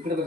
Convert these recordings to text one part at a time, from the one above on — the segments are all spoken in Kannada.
ഇങ്ങോട്ട്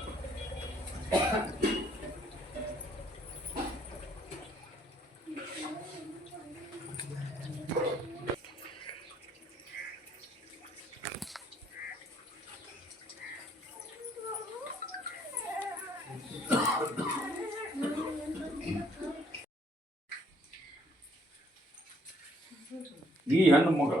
ಈ ಹೆಣ್ಣು ಮಗಳ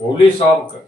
ಪೊಲೀಸ್ ಆಗ್ಬೇಕು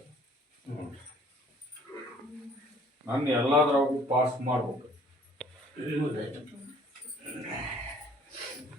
ನನ್ನ ಎಲ್ಲಾದ್ರಾಗೂ ಪಾಸ್ ಮಾಡ್ಬೇಕು.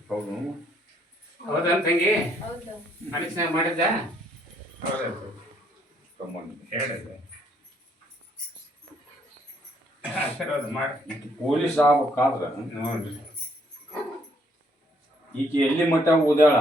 ಹೌದು. ಹೌದಾ. ತಂಗಿ ಮನುಷ್ಯ ಮಾಡಿದ್ದ? ಸಂಬಂಧ ಮಾಡಿ ಪೊಲೀಸ್ ಆಗ್ಬೇಕಾದ್ರ? ನೋಡ್ರಿ ಈಕೆ ಎಲ್ಲಿ ಮಟ್ಟ ಓದ್ಯಾಳ?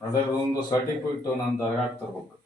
ಅದರ ಒಂದು ಸರ್ಟಿಫಿಕೇಟ್ ನಾನು ದರ್ಗಾಕ್ ತರ್ಬೇಕು.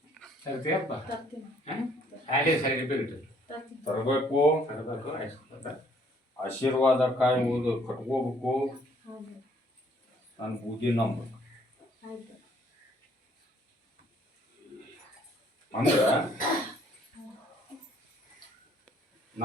ತರ್ತೀಯಪ್ಪ ಆಡಿ ಸರ್ಟಿಫಿಕೇಟ್ ತರಬೇಕು. ತರಬೇಕು ಆಶೀರ್ವಾದ ಕಾಯುವುದು ಕಟ್ಕೋಬೇಕು. ನನ್ನ ಬೂದಿ ನಂಬಬೇಕು. ಅಂದ್ರ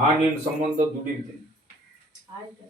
ನಾನು ನಿನ್ನ ಸಂಬಂಧ ದುಡಿತೀನಿ ಆಯ್ತು.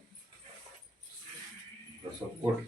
ಸ್ವಲ್ಪ ಕೊಡ್ರಿ.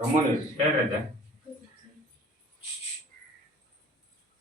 ಗಮನ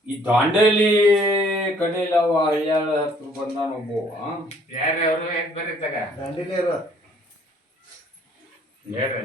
ಈ ದಾಂಡೇಲಿ ಕಡೆಯಲ್ಲಿ ಅವ ಹಳ್ಯಾಳ ಹತ್ರ ಬಂದಾನ ಒಬ್ಬವ. ಯಾರು ಅವರು ಯಾಕೆ ಬರೀತಾಗ? ದಾಂಡೇಲಿಯರು ಹೇಳ್ರಿ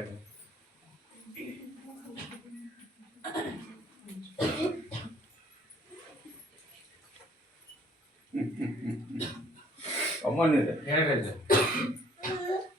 ಇದೆ ಹೇಳ್ರಿ ಅಜ್ಜ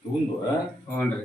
ಇವಂದು ಹ್ಞೂ ರೀ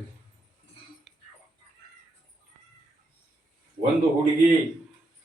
ಒಂದು ಹುಡುಗಿ.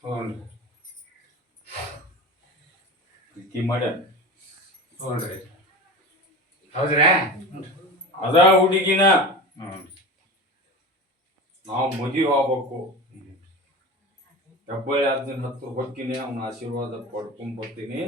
ಹ್ಞೂ ರೀ ಪ್ರೀತಿ ಮಾಡ್ಯಾನ ಹ್ಞೂ ರೀ ಹೌದ್ರಾ? ಅದ ಹುಡುಗಿನ. ನಾವು ಮದುವೆ ಆಗ್ಬೇಕು. ಹೆಬ್ಬಳ್ಳಿ ಅರ್ಜುನ್ ಹತ್ರ ಹೋಗ್ತೀನಿ ಅವನ ಆಶೀರ್ವಾದ ಪಡ್ಕೊಂಡ್ ಬರ್ತೀನಿ.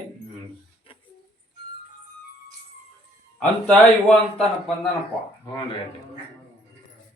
ಅಂತ ಇವ ಅಂತ ಬಂದಾನಪ್ಪ ಹ್ಞೂ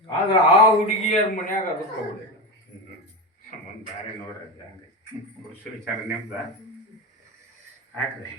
ಆದ್ರ ಆ ಹುಡುಗಿಯರ ಮನ್ಯಾಗ ಅದಕ್ಕೆ ತಗೊಳ್ಳಿ ಒಂದು ಬ್ಯಾರೆ ನೋಡ್ರಿ ಹಂಗೆ. ಕೃಷಿ ವಿಚಾರ ನಿಮ್ದ ಹಾಕ್ರಿ.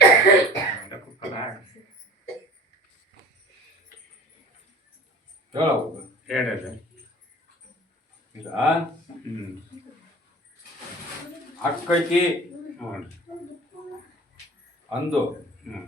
ಹೇಳವು ಹೇಳ್ರಿ ಈಗ? ಹ್ಞೂ ಅಕ್ಕೈತಿ ಹ್ಞೂ ಅಂದು. ಹ್ಞೂ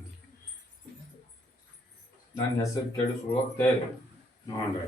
ನನ್ನ ಹೆಸರು ಕೆಡಿಸ್ಕೊಳಕ್ತಾ ಇರಲಿಲ್ಲ ನೋಡ್ರಿ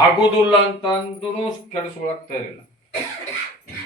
ಆಗುದಿಲ್ಲ ಅಂತ ಅಂದ್ರೂ ಕೆಡಿಸ್ಕೊಳಕ್ತಾ ತಯಾರಿಲ್ಲ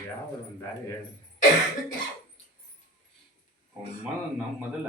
ಯಾವ್ದು ಒಂದು ದಾರಿ ಮ ನಮ್ಮ ಮೊದಲ.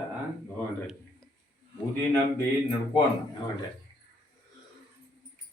ನೋಡ್ರಿ ಬೂದಿ ನಂಬಿ ನಡ್ಕೋಣ. ನೋಡ್ರಿ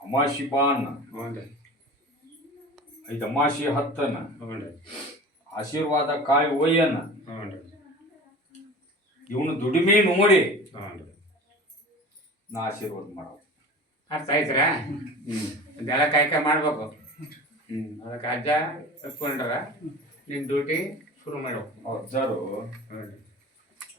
ಅಮಾಶಿ ಬಾನ್ ಹ್ಞೂ ರೀ ಐದು ಅಮಾಸಿ ಹತ್ತನ. ಹ್ಞೂ ರೀ ಆಶೀರ್ವಾದ ಕಾಯಿ ಒಯ್ಯನ. ಹ್ಞೂ ರೀ ಇವನು ದುಡಿಮೆ ನೋಡಿ ಹ್ಞೂ ರೀ ನಾ ಆಶೀರ್ವಾದ ಮಾಡೋ. ಅರ್ಥ ಆಯ್ತರ? ಹ್ಞೂ ಇದೆಲ್ಲ ಕಾಯ್ಕಾಯಿ ಮಾಡ್ಬೇಕು. ಹ್ಞೂ ಅದಕ್ಕೆ ಅಜ್ಜ ಕತ್ಕೊಂಡ್ರ ನಿನ್ ಡ್ಯೂಟಿ ಶುರು ಮಾಡ್ಬೇಕು ಅಜ್ಜರು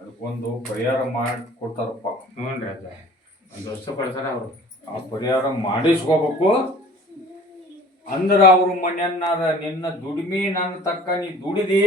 ಅದಕ್ಕೊಂದು ಪರಿಹಾರ ಮಾಡಿ ಕೊಡ್ತಾರಪ್ಪ. ಹ್ಞೂ ರೀ ಅಜ್ಜ. ಒಂದು ವರ್ಷ ಕೊಡ್ತಾರ ಅವರು. ಆ ಪರಿಹಾರ ಮಾಡಿಸ್ಕೋಬೇಕು. ಅಂದ್ರ ಅವ್ರ ಮನೆಯನ್ನಾರ ನಿನ್ನ ದುಡಿಮೆ ನನ್ನ ತಕ್ಕ ನೀ ದುಡಿದಿ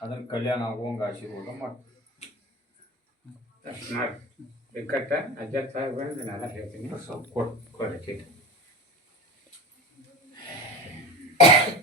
ಅದನ್ನ ಕಲ್ಯಾಣ ಆಗುವಂಗ ಆಶೀರ್ವಾದ ಮಾಡ್ತೀನಿ ನೋಡಿ ಇಕ್ಕಟ್ಟ ಅಜ್ಜ ಸಾಹೇಬ್ ನಾನು ಹೇಳ್ತೀನಿ. ಸ್ವಲ್ಪ ಕೊಡು. ಕೊಡಿ ಚೀಟಿ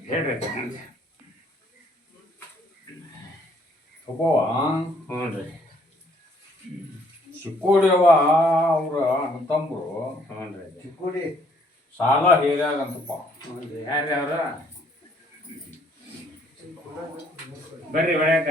ಹೇಳ್ರಿ ಒಬ್ಬವ ಹ್ಞೂ ರೀ. ಚಿಕ್ಕೋಡಿಯವ ಅವ್ರ ತಮ್ಮರು. ಹ್ಞೂ ರೀ. ಚಿಕ್ಕೋಡಿ. ಸಾಲ ಹೇಗಂತಪ್ಪ ಹ್ಞೂ ರೀ ಯಾರ್ರಿ ಅವರು? ಬರ್ರಿ ಒಳ್ಯಾಕ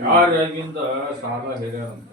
ಯಾರ್ಯಾಗಿಂದ ಸಾಲ ಹೇಗಂತ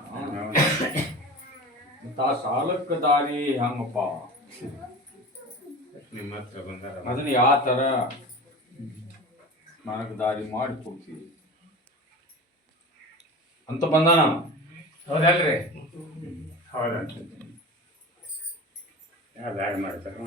ಮತ್ತ ಆ ಸಾಲಕ್ಕ ದಾರಿ ಹೆಂಗಪ್ಪ? ನಿಮ್ಮ ಹತ್ರ ಬಂದಾರ. ಅದನ್ನ ಯಾವ ತರ ನನಗೆ ದಾರಿ ಮಾಡಿ ಕೊಡ್ತೀವಿ ಅಂತ ಬಂದಾನ? ಹೌದಲ್ರಿ? ಹೌದಂತ ಯಾವ ದಾರಿ ಮಾಡ್ತಾರೋ?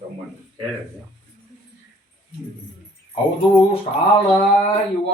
ತಮ್ಮಣ್ಣ. ಹೇಳಿದ್ರು ಹೌದು ಸಾಲ ಇವ.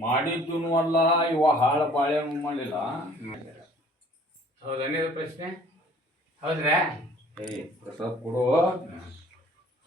ಮಾಡಿದ್ದು ಅಲ್ಲ ಇವ ಹಾಳ ಪಾಳೆ ಮಾಡಿಲ್ಲ. ಹೌದಾ ಇದು ಪ್ರಶ್ನೆ? ಹೌದ್ರಾ? ಏ ಪ್ರಸಾದ್ ಕೊಡು.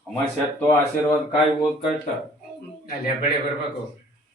ಅಮಾಸೆತ್ತು ಆಶೀರ್ವಾದ ಕಾಯಿ ಓದ್ ಕಟ್ಟ ಅಲ್ಲಿ ಹೆಬ್ಬಳ್ಳಿ ಬರ್ಬೇಕು.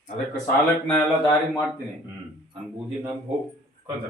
ಅದಕ್ಕೆ ಸಾಲಕ್ಕೆ ನಾ ಎಲ್ಲ ದಾರಿ ಮಾಡ್ತೀನಿ. ಹ್ಞೂ ನನ್ ಬೂದಿ ನಮ್ಗೆ ಹೋಗ್ ಕೊಂತ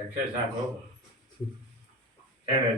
ಶಕ್ಷೆ ಸಾಕು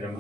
ಜಮ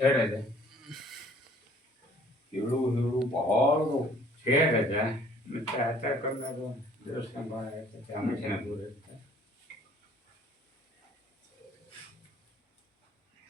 ಹೇಳ್ರಿ ಅಜ್ಜ ಹೇಳು ಹೇಳು ಬಹಳ ಹೇಳಿದೆ ಮತ್ತೆ ಆಚಾರಕೊಂಡಾಗ ದೇವಸ್ಥಾನ ಭಾಳ ಇರ್ತೈತೆ ಅಮಾಶಿನ ದೂರ ಇರುತ್ತೆ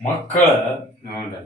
ಮಕ್ಕಳ ಹ್ಞೂ ರೀ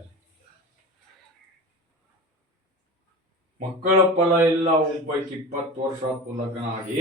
ಮಕ್ಕಳ ಫಲ ಇಲ್ಲ ಒಬ್ಬಕ್ಕೆ ಇಪ್ಪತ್ತು ವರ್ಷ ಲಗ್ನ ಆಗಿ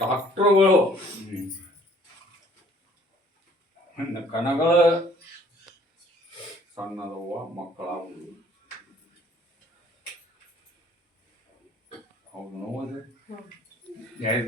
ಡಾಕ್ಟ್ರುಗಳು ಕಣಗಳ ಕನಗಳ ಸಣ್ಣದವ್ವ ಮಕ್ಕಳಾಗುವುದು. ಹೌದು ನೋವು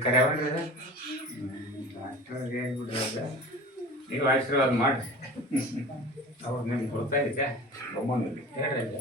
ಕರೆ ಅವ್ರಿ ಡಾಕ್ಟರ್ ಹೇಳ್ಬಿಡ್ರಿ ನೀವು ಆಶೀರ್ವಾದ ಮಾಡಿ ಅವ್ರು ನಿಮ್ಗೆ ಗೊತ್ತಾಯ್ತಾ ಬೊಮ್ಮನಲ್ಲಿ ಹೇಳ್ರಿ.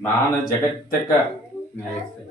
ನಾನು ಜಗತ್ತಕ್ಕ ಆಯ್ತು.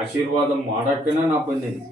ಆಶೀರ್ವಾದ ಮಾಡಕ್ಕನ ನಾ ಬಂದೀನಿ.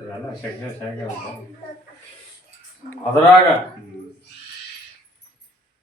ಅದೆಲ್ಲ ಸಕ್ಸಸ್ ಆಗ್ಯಾವ ಅದರಾಗ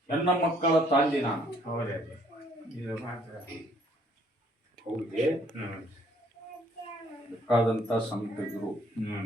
ಹೆಣ್ಣ ಮಕ್ಕಳ ತಾಂದಿ ನಾನು. ಅವರೇ ಅಜ್ಜ. ಇದು ಮಾತ್ರ. ಹೌದೇ? ಹ್ಞೂ ಬೇಕಾದಂಥ ಸಂಕಟರು ಹ್ಞೂ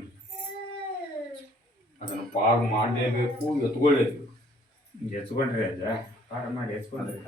ಅದನ್ನು ಪಾರು ಮಾಡಲೇಬೇಕು ಎತ್ಕೊಳ್ಳೇಬೇಕು. ಎತ್ಕೊಂಡ್ರಿ ಅಜ್ಜ ಪಾರ ಮಾಡಿ ಎತ್ಕೊಂಡ್ರಿ.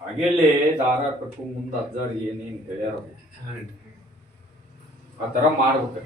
ಹಾಗೆಲ್ಲೇ ದಾರ ಕಟ್ಟು ಮುಂದೆ ಅಜ್ಜಾರ್ ಏನೇನು ಹೇಳ್ಯಾರ ಆ ಥರ ಮಾಡ್ಬೇಕು.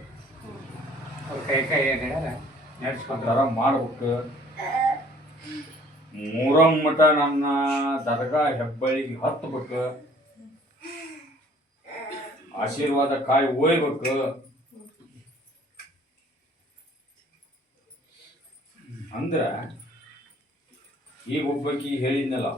ಕೈ ಕೈ ಏನು ಹೇಳ್ಯಾರ? ಆ ಥರ ಮಾಡ್ಬೇಕು. ಮೂರಂ ಮಠ ನನ್ನ ದರ್ಗಾ ಹೆಬ್ಬಳ್ಳಿಗೆ ಹತ್ಬೇಕು ಆಶೀರ್ವಾದ ಕಾಯಿ ಒಯ್ಬೇಕು. ಅಂದ್ರ ಈಗ ಒಬ್ಬಕಿ ಹೇಳಿದ್ನಲ್ಲ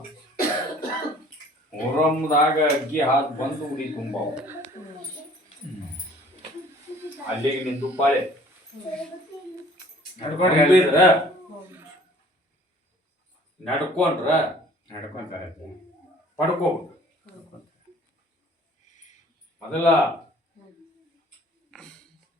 ಹೊರಮ್ದಾಗ ಅಗ್ಗಿ ಹಾಕಿ ಬಂದು ಉಡಿ ತುಂಬ ಅಲ್ಲಿಗೆ ನಿಂತು ಪಾಳೆ ನಡ್ಕೊಂಡ್ರ ನಡ್ಕೊಂಡ್ರ? ನಡ್ಕೊಂತಾರೆ ಪಡ್ಕೋಬೇಕು ಮೊದಲ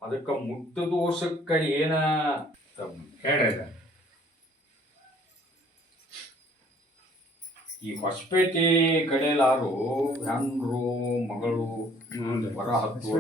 ಅದಕ್ಕ ಮುಟ್ಟ ದೋಷಕ್ಕ ಏನ? ಹೇಳ್ರಿ ಈ ಹೊಸಪೇಟೆ ಕಡೆಯಲ್ಲಾರು ಹೆಣ್ರು ಮಗಳು ಹೊರ ಹತ್ತು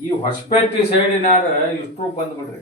ಈ ಹೊಸಪೇಟೆ ಸೈಡಿನಾರ ಇಷ್ಟು ಬಂದ್ಬಿಡ್ರಿ.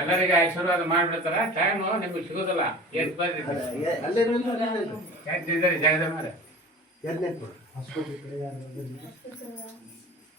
ಎಲ್ಲರಿಗೆ ಆಶೀರ್ವಾದ ಮಾಡ್ಬಿಡ್ತಾರ. ಟೈಮ್ ನಿಮ್ಗೆ ಸಿಗೋದಿಲ್ಲ. ಜಾಗದ ಬಂದ್ರಿ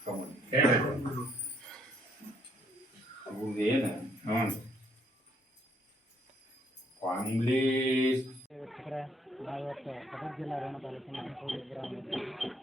ಕಮಲ್. ಹೇಳ್ರಿ ಅವ್ರದ್ದೇನ ಹ್ಞೂ ಫ್ಯಾಮ್ಲಿ ವೀಕ್ಷಕರೇ ನಾವಿವತ್ತು ಗದಗ ಜಿಲ್ಲಾ ರೇಣ ತಾಲೂಕಿನ ಕೂಡಿ ಗ್ರಾಮದಲ್ಲಿ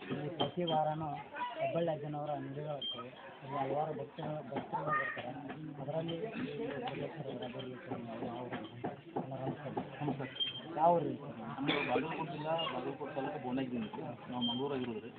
ಇಲ್ಲಿ ಪ್ರತಿ ವಾರನೂ ಹೆಬ್ಬಳ್ಳಿ ಅಜ್ಜನವರ ಅಂಗಡಿಗಳು ಇಲ್ಲಿ ಹಲವಾರು ಭಕ್ತರು ಭಕ್ತರು ಬರ್ತಾರೆ. ಅದರಲ್ಲಿ ನಾವು ನಮಸ್ಕಾರ ಯಾವ ರೀ ನಮ್ಮದು ಬಾಗಲಕೋಟೆ ಜಿಲ್ಲಾ ಬಾಗಲಕೋಟೆ ತಾಲೂಕು ಬೋನಾಗಿದ್ದೀನಿ ನಾವು ಮಂಗಳೂರಾಗಿರೋದು. ರೀ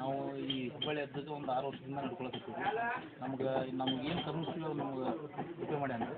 ನಾವು ಈ ಹುಬ್ಬಳ್ಳಿ ಅದ್ದದ್ದು ಒಂದು ಆರು ವರ್ಷದಿಂದ ನಡ್ಕೊಳಕತ್ತೀವಿ. ನಮ್ಗೆ ನಮ್ಗೆ ಏನು ಕಮಿಸ್ತೀವಿ ಅವ್ರು ನಮ್ಗೆ ಉಪಯೋಗ ಮಾಡಿ ಅಂದ್ರೆ.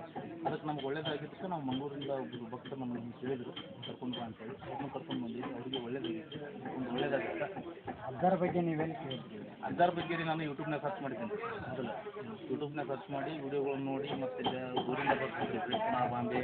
ಅದಕ್ಕೆ ನಮ್ಗೆ ಒಳ್ಳೇದಾಗಿದ್ದಕ್ಕೆ ನಾವು ಮಂಗಳೂರಿಂದ ಒಬ್ಬರು ಭಕ್ತರು ನಮ್ಮನ್ನು ಹಿಂಗೆ ಕೇಳಿದರು. ಕರ್ಕೊಂಡು ಬಾ ಅಂತೇಳಿ. ಅವ್ರನ್ನ ಕರ್ಕೊಂಡು ಬಂದಿದ್ವಿ. ಅವರಿಗೆ ಒಳ್ಳೇದಾಗಿತ್ತು. ಒಂದು ಒಳ್ಳೇದಾಗಿತ್ತು? ಅದರ ಬಗ್ಗೆ ನೀವೇನು ಅದರ ಬಗ್ಗೆ ರೀ ನಾನು ಯೂಟ್ಯೂಬ್ನಾಗ ಸರ್ಚ್ ಮಾಡಿದ್ದೀನಿ. ಅದಲ್ಲ ಯೂಟ್ಯೂಬ್ನಾಗ ಸರ್ಚ್ ಮಾಡಿ ವಿಡಿಯೋಗಳನ್ನ ನೋಡಿ ಮತ್ತು ಇಲ್ಲಿ ಊರಿಂದ ಬರ್ತಾರೆ ಕೃಷ್ಣ ಬಾಂಬೆ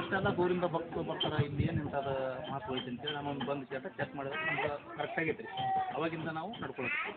ಅಷ್ಟೆಲ್ಲ ಊರಿಂದ ಭಕ್ತರು ಬರ್ತಾರೆ ಇಲ್ಲಿ ಏನು ಇಂಥದ್ದು ಮಹತ್ವ ಐತೆ ಅಂತೇಳಿ ನಾನು ಒಂದು ಬಂದು ಕೇಳ್ತಾ ಚೆಕ್ ಮಾಡಿದ್ರೆ ನಮ್ಗೆ ಕರೆಕ್ಟ್ ಆಗೈತೆ ರೀ. ಅವಾಗಿಂದ ನಾವು ನಡ್ಕೊಳಕ್ಕೆ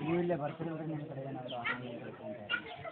ನೀವು ಇಲ್ಲೇ ಬರ್ತಿರಲ್ರಿ ನಿಮ್ಮ ಕಡೆ ಏನಾದರೂ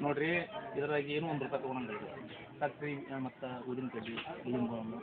ನೋಡ್ರಿ ಇದ್ರಾಗ ಏನು ಒಂದು ರೂಪಾಯಿ ತೊಗೊಳಂಗಿಲ್ಲ ಸಕ್ರೆ ಮತ್ತು ಊದಿನ ಕಡ್ಡಿ ಲಿಂಬನ್ನು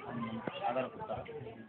ಆಧಾರ ಕೊಡ್ತಾರೆ.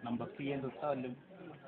ನಮ್ಮ ಭಕ್ತಿ ಏನು ಇರುತ್ತೋ ಅಲ್ಲಿ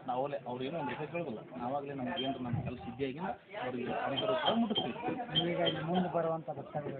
ನಾವಲ್ಲೇ ಅವ್ರೇನು ಒಂದು ರೂಪಾಯಿ ಕೇಳೋದಿಲ್ಲ ನಾವಾಗಲೇ ನಮ್ಗೆ ಏನು ನಮ್ಮ ಕೆಲಸ ಸಿದ್ಧಿಯಾಗಿ ಅವ್ರಿಗೆ ಅನೇಕ ರೂಪಾಯಿ ಮುಟ್ಟಿಸ್ತೀವಿ ಈಗ ಇಲ್ಲಿ ಮುಂದೆ ಬರುವಂಥ ಭಕ್ತರುಗಳು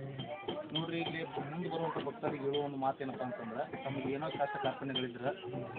ನೋಡ್ರಿ ಇಲ್ಲಿ ಮುಂದೆ ಬರುವಂಥ ಭಕ್ತರಿಗೆ ಹೇಳುವ ಒಂದು ಮಾತೇನಪ್ಪ ಅಂತಂದ್ರೆ ತಮಗೆ ಏನೋ ಕಷ್ಟ ಕಾರ್ಪಣ್ಯಗಳಿದ್ರೆ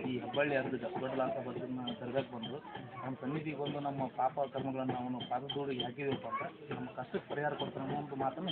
ಈ ಹೆಬ್ಬಳ್ಳಿ ಅರ್ಧ ದೊಡ್ಡ ಅಂತ ಬದ್ರನ್ನ ದರ್ಗಾಕ್ಕೆ ಬಂದು ನಮ್ಮ ಸನ್ನಿಧಿಗೆ ಬಂದು ನಮ್ಮ ಪಾಪ ಕರ್ಮಗಳನ್ನು ಅವನು ಪಾದದೋಡಿಗೆ ಹಾಕಿದೀವಪ್ಪ ಅಂದ್ರೆ ನಮ್ಮ ಕಷ್ಟಕ್ಕೆ ಪರಿಹಾರ ಕೊಡ್ತಾರೆ ಅನ್ನೋ ಒಂದು ಮಾತನ್ನು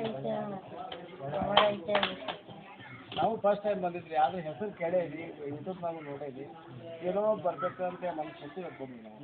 ಇಲ್ಲಿ ಐತೆ ನಾವು ಫಸ್ಟ್ ಟೈಮ್ ಬಂದಿದ್ರಿ ಆದ್ರೆ ಹೆಸರು ಕೇಳೇವಿ ಯೂಟ್ಯೂಬ್ನಾಗ ನೋಡೇವಿ ಏನೋ ಬರ್ಬೇಕು ಅಂತ ನಮ್ಮ ಖುಷಿ ಹೇಳ್ಕೊಂಡ್ವಿ ನಾವು